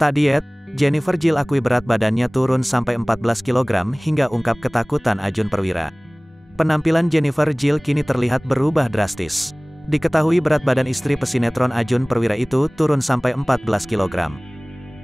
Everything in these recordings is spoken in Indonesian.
Tak diet, Jennifer Jill akui berat badannya turun sampai 14 kg hingga ungkap ketakutan Ajun Perwira. Penampilan Jennifer Jill kini terlihat berubah drastis. Diketahui berat badan istri pesinetron Ajun Perwira itu turun sampai 14 kg.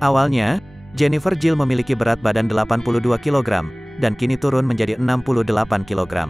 Awalnya, Jennifer Jill memiliki berat badan 82 kg, dan kini turun menjadi 68 kg.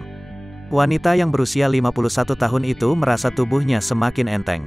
Wanita yang berusia 51 tahun itu merasa tubuhnya semakin enteng.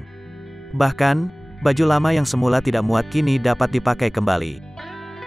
Bahkan, baju lama yang semula tidak muat kini dapat dipakai kembali.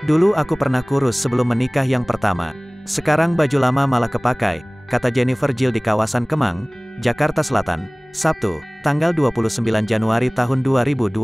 Dulu aku pernah kurus sebelum menikah yang pertama. Sekarang baju lama malah kepakai, kata Jennifer Jill di kawasan Kemang, Jakarta Selatan, Sabtu, tanggal 29 Januari tahun 2022.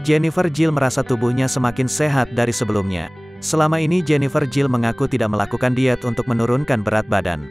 Jennifer Jill merasa tubuhnya semakin sehat dari sebelumnya. Selama ini Jennifer Jill mengaku tidak melakukan diet untuk menurunkan berat badan.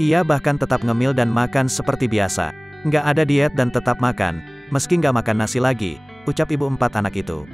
Ia bahkan tetap ngemil dan makan seperti biasa. Nggak ada diet dan tetap makan, meski nggak makan nasi lagi, ucap ibu empat anak itu.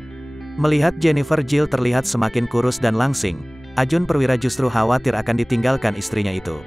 Melihat Jennifer Jill terlihat semakin kurus dan langsing, Ajun Perwira justru khawatir akan ditinggalkan istrinya itu.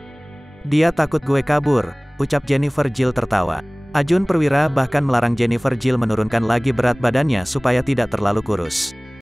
Dia takut gue kabur, ucap Jennifer Jill tertawa. Ajun Perwira bahkan melarang Jennifer Jill menurunkan lagi berat badannya supaya tidak terlalu kurus.